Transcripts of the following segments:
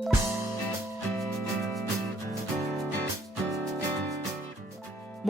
ว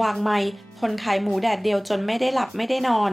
างไม้คนขายหมูแดดเดียวจนไม่ได้หลับไม่ได้นอน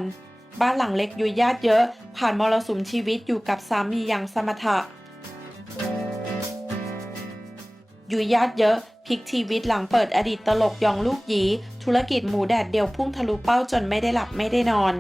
บ้านหลังเล็กยู่ญาติเยอะ ผ่านมรสุมชีวิตอยู่กับสามีอย่างสมถะยู่ญาติเยอะพลิกชีวิตหลังเปิดอดีตตลกยองลูกหยี ธุรกิจหมูแดดเดียวพุ่งทะลุเป้าจนไม่ได้หลับไม่ได้นอน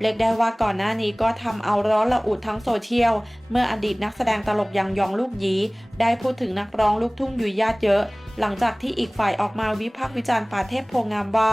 เรียกได้ว่าก่อนหน้านี้ก็ทำเอาร้อนระอุทั้งโซเชียล เมื่ออดีตนักแสดงตลกอย่างยองลูกหยี ได้พูดถึงนักร้องลูกทุ่งยู่ญาติเยอะ หลังจากที่อีกฝ่ายออกมาวิพากษ์วิจารณ์ป่าเทพโพงามว่า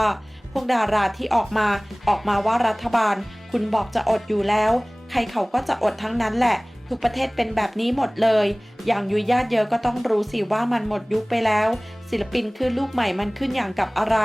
พวกดาราที่ออกมาออกมาว่ารัฐบาล คุณบอกจะอดอยู่แล้ว ใครเขาก็จะอดทั้งนั้นแหละ ทุกประเทศเป็นแบบนี้หมดเลย อย่างยุยญาติเยอะก็ต้องรู้สิว่ามันหมดยุคไปแล้ว ศิลปินขึ้นลูกใหม่มันขึ้นอย่างกับอะไร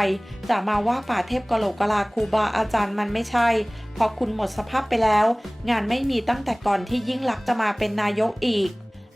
จะมาว่าป่าเทพกโหลกลาครูบาอาจารย์มันไม่ใช่ เพราะคุณหมดสภาพไปแล้ว งานไม่มีตั้งแต่ก่อนที่ยิ่งลักษณ์จะมาเป็นนายกอีก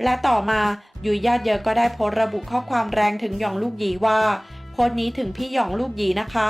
และต่อมายุยญาติเยอะก็ได้โพสระบุข้อความแรงถึงหยองลูกหยีว่าโพสต์นี้ถึงพี่หยองลูกหยีนะคะ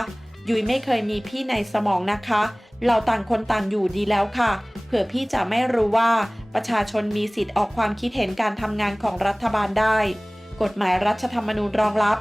ยุยไม่เคยมีพี่ในสมองนะคะ เราต่างคนต่างอยู่ดีแล้วค่ะ ผื่อพี่จะไม่รู้ว่าประชาชนมีสิทธิ์ออกความคิดเห็นการทำงานของรัฐบาลได้ กฎหมายรัฐธรรมนูญรองรับ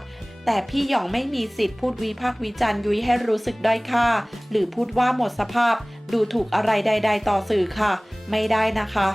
แต่พี่หยองไม่มีสิทธิ์พูดวิพากษ์วิจารณ์ยุ้ยให้รู้สึกด้อยค่า หรือพูดว่าหมดสภาพ ดูถูกอะไรใด ๆ ต่อสื่อค่ะ ไม่ได้นะคะ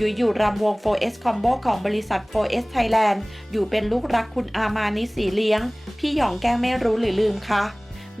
ยุ้ยอยู่รำวง 4S Combo ของบริษัท 4S Thailand อยู่เป็นลูกรักคุณอามานิสีเลี้ยง พี่หยองแกล้งไม่รู้หรือลืมคะ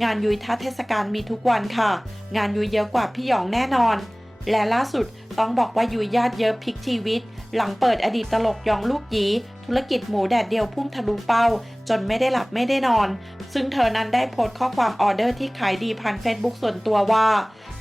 งานยุ้ยทัศเทศกาลมีทุกวันค่ะ งานยุ้ยเยอะกว่าพี่หยองแน่นอน และล่าสุดต้องบอกว่ายุยญาติเยอะพลิกชีวิต หลังเปิดอดีตตลกยองลูกหยี ธุรกิจหมูแดดเดียวพุ่งทะลุเป้า จนไม่ได้หลับไม่ได้นอน ซึ่งเธอนั้นได้โพสต์ข้อความออเดอร์ที่ขายดีผ่าน Facebook ส่วนตัวว่า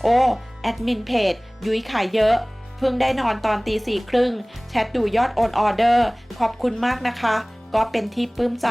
โอ้แอดมินเพจยุยขายเยอะเพิ่งได้นอนตอนตีสี่ครึ่งแชทดูยอดโอนออเดอร์ ขอบคุณมากนะคะ ก็เป็นที่ปลื้มใจ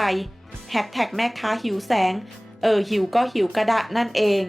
แฮชแท็กแม่ค้าหิวแสง เออหิวก็หิวกระดะนั่นเอง